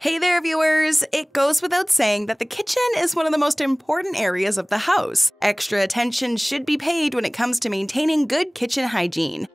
Hey there, viewers! It goes without saying that the kitchen is one of the most important areas of the house. Extra attention should be paid when it comes to maintaining good kitchen hygiene.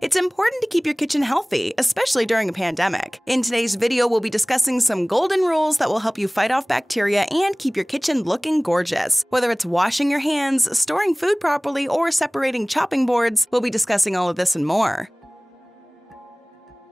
It's important to keep your kitchen healthy, especially during a pandemic. In today's video, we'll be discussing some golden rules that will help you fight off bacteria and keep your kitchen looking gorgeous. Whether it's washing your hands, storing food properly, or separating chopping boards, we'll be discussing all of this and more.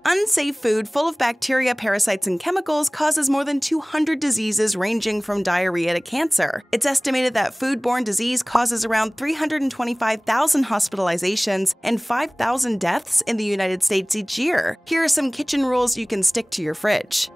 Unsafe food full of bacteria, parasites, and chemicals causes more than 200 diseases ranging from diarrhea to cancer. It's estimated that foodborne disease causes around 325,000 hospitalizations and 5,000 deaths in the United States each year. Here are some kitchen rules you can stick to your fridge.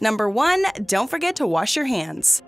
Number 1. Don't forget to wash your hands.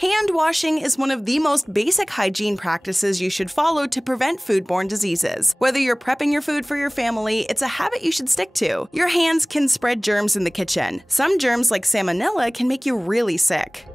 Hand washing is one of the most basic hygiene practices you should follow to prevent foodborne diseases. Whether you're prepping your food for your family, it's a habit you should stick to. Your hands can spread germs in the kitchen. Some germs, like salmonella, can make you really sick.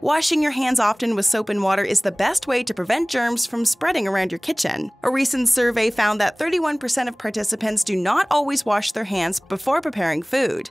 Washing your hands often with soap and water is the best way to prevent germs from spreading around your kitchen. A recent survey found that 31% of participants do not always wash their hands before preparing food.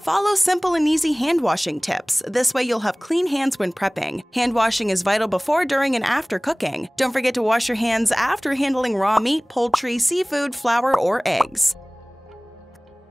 Follow simple and easy hand washing tips. This way you'll have clean hands when prepping. Hand washing is vital before, during, and after cooking. Don't forget to wash your hands after handling raw meat, poultry, seafood, flour, or eggs.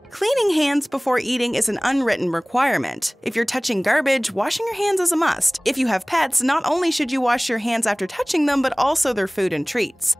Cleaning hands before eating is an unwritten requirement. If you're touching garbage, washing your hands is a must. If you have pets, not only should you wash your hands after touching them, but also their food and treats.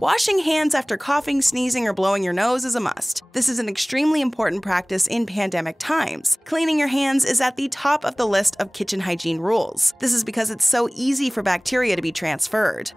Washing hands after coughing, sneezing, or blowing your nose is a must. This is an extremely important practice in pandemic times. Cleaning your hands is at the top of the list of kitchen hygiene rules. This is because it's so easy for bacteria to be transferred.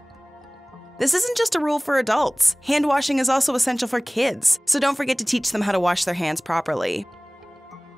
This isn't just a rule for adults. Hand washing is also essential for kids, so don't forget to teach them how to wash their hands properly.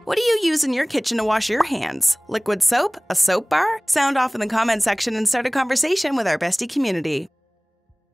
What do you use in your kitchen to wash your hands? Liquid soap? A soap bar? Sound off in the comment section and start a conversation with our bestie community.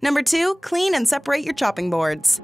Number 2. Clean and separate your chopping boards.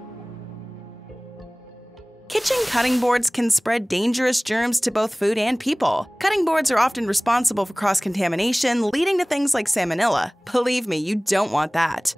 Kitchen cutting boards can spread dangerous germs to both food and people. Cutting boards are often responsible for cross contamination, leading to things like salmonella. Believe me, you don't want that.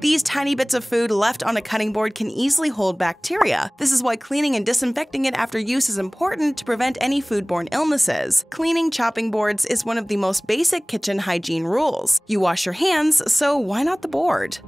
These tiny bits of food left on a cutting board can easily hold bacteria. This is why cleaning and disinfecting it after use is important to prevent any foodborne illnesses. Cleaning chopping boards is one of the most basic kitchen hygiene rules. You wash your hands, so why not the board?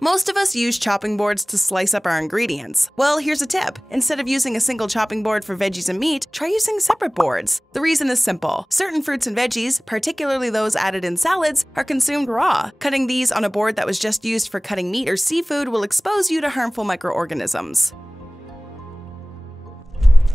Most of us use chopping boards to slice up our ingredients. Well, here's a tip. Instead of using a single chopping board for veggies and meat, try using separate boards. The reason is simple. Certain fruits and veggies, particularly those added in salads, are consumed raw. Cutting these on a board that was just used for cutting meat or seafood will expose you to harmful microorganisms.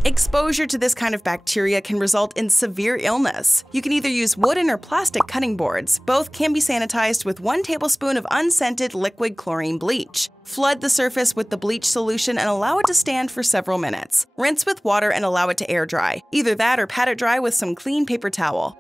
Exposure to this kind of bacteria can result in severe illness. You can either use wooden or plastic cutting boards. Both can be sanitized with 1 tablespoon of unscented liquid chlorine bleach. Flood the surface with the bleach solution and allow it to stand for several minutes. Rinse with water and allow it to air dry. Either that or pat it dry with some clean paper towel.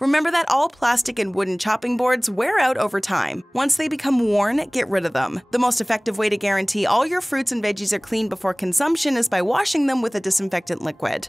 Remember that all plastic and wooden chopping boards wear out over time. Once they become worn, get rid of them. The most effective way to guarantee all your fruits and veggies are clean before consumption is by washing them with a disinfectant liquid.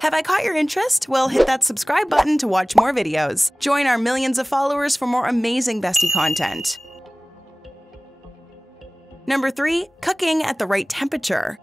Have I caught your interest? Well, hit that subscribe button to watch more videos. Join our millions of followers for more amazing bestie content. Number 3. Cooking at the right temperature.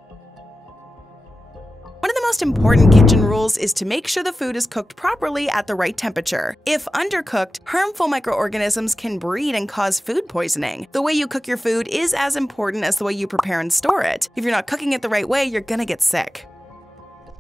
Most important kitchen rules is to make sure the food is cooked properly at the right temperature. If undercooked, harmful microorganisms can breed and cause food poisoning. The way you cook your food is as important as the way you prepare and store it. If you're not cooking it the right way, you're gonna get sick.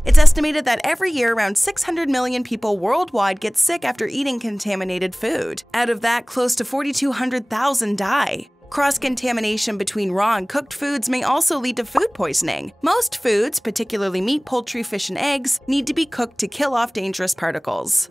It's estimated that every year around 600 million people worldwide get sick after eating contaminated food. Out of that, close to 4,200,000 die. Cross contamination between raw and cooked foods may also lead to food poisoning. Most foods, particularly meat, poultry, fish, and eggs, need to be cooked to kill off dangerous particles.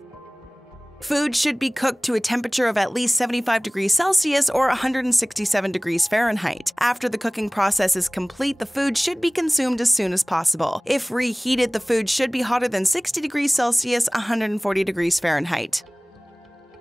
Food should be cooked to a temperature of at least 75 degrees Celsius or 167 degrees Fahrenheit. After the cooking process is complete, the food should be consumed as soon as possible. If reheated, the food should be hotter than 60 degrees Celsius, 140 degrees Fahrenheit.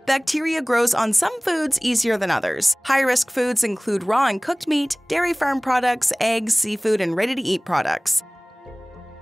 Bacteria grows on some foods easier than others. High risk foods include raw and cooked meat, dairy farm products, eggs, seafood, and ready to eat products.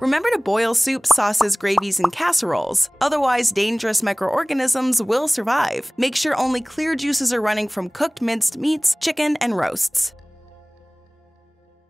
Remember to boil soups, sauces, gravies, and casseroles. Otherwise, dangerous microorganisms will survive. Make sure only clear juices are running from cooked minced meats, chicken, and roasts.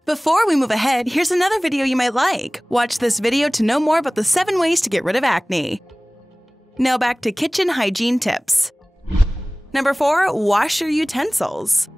Before we move ahead, here's another video you might like. Watch this video to know more about the 7 ways to get rid of acne. Now back to kitchen hygiene tips. Number 4. Wash your utensils.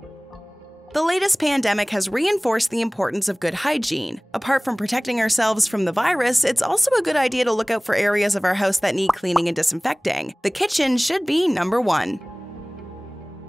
The latest pandemic has reinforced the importance of good hygiene. Apart from protecting ourselves from the virus, it's also a good idea to look out for areas of our house that need cleaning and disinfecting. The kitchen should be number one.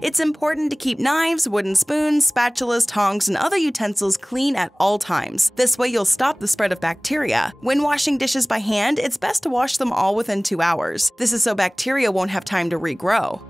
It's important to keep knives, wooden spoons, spatulas, tongs, and other utensils clean at all times. This way, you'll stop the spread of bacteria. When washing dishes by hand, it's best to wash them all within two hours. This is so bacteria won't have time to regrow.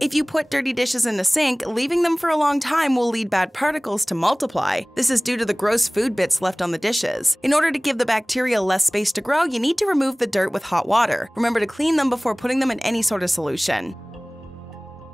If you put dirty dishes in the sink, leaving them for a long time will lead bad particles to multiply. This is due to the gross food bits left on the dishes. In order to give the bacteria less space to grow, you need to remove the dirt with hot water. Remember to clean them before putting them in any sort of solution.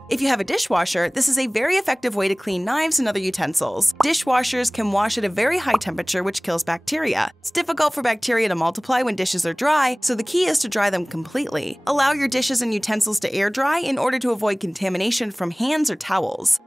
If you have a dishwasher, this is a very effective way to clean knives and other utensils. Dishwashers can wash at a very high temperature, which kills bacteria. It's difficult for bacteria to multiply when dishes are dry, so the key is to dry them completely. Allow your dishes and utensils to air dry in order to avoid contamination from hands or towels.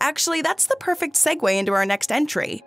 Actually, that's the perfect segue into our next entry.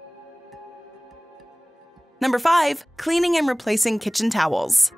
Number 5. Cleaning and replacing kitchen towels.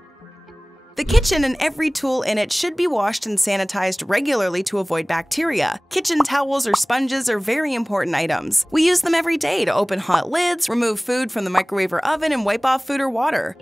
The kitchen and every tool in it should be washed and sanitized regularly to avoid bacteria. Kitchen towels or sponges are very important items. We use them every day to open hot lids, remove food from the microwave or oven, and wipe off food or water.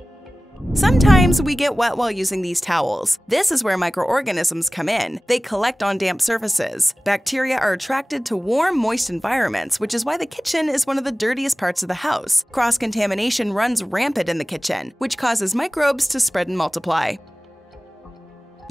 Sometimes we get wet while using these towels. This is where microorganisms come in. They collect on damp surfaces. Bacteria are attracted to warm, moist environments, which is why the kitchen is one of the dirtiest parts of the house. Cross contamination runs rampant in the kitchen, which causes microbes to spread and multiply.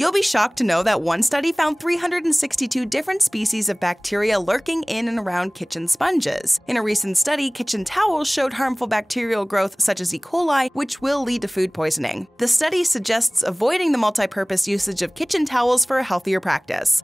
You'll be shocked to know that one study found 362 different species of bacteria lurking in and around kitchen sponges. In a recent study, kitchen towels showed harmful bacterial growth such as E. coli, which will lead to food poisoning. The study suggests avoiding the multi-purpose usage of kitchen towels for a healthier practice.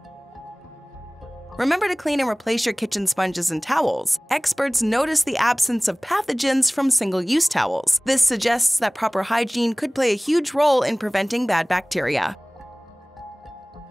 Remember to clean and replace your kitchen sponges and towels. Experts notice the absence of pathogens from single use towels. This suggests that proper hygiene could play a huge role in preventing bad bacteria.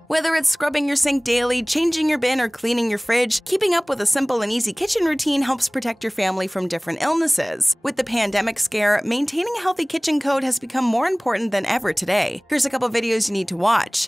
Whether it's scrubbing your sink daily, changing your bin, or cleaning your fridge, keeping up with a simple and easy kitchen routine helps protect your family from different illnesses. With the pandemic scare, maintaining a healthy kitchen code has become more important than ever today. Here's a couple videos you need to watch.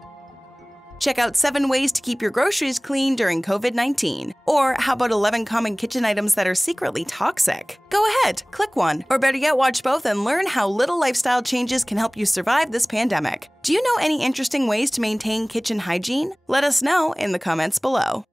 Check out 7 ways to keep your groceries clean during COVID 19. Or how about 11 common kitchen items that are secretly toxic? Go ahead, click one. Or better yet, watch both and learn how little lifestyle changes can help you survive this pandemic. Do you know any interesting ways to maintain kitchen hygiene? Let us know in the comments below.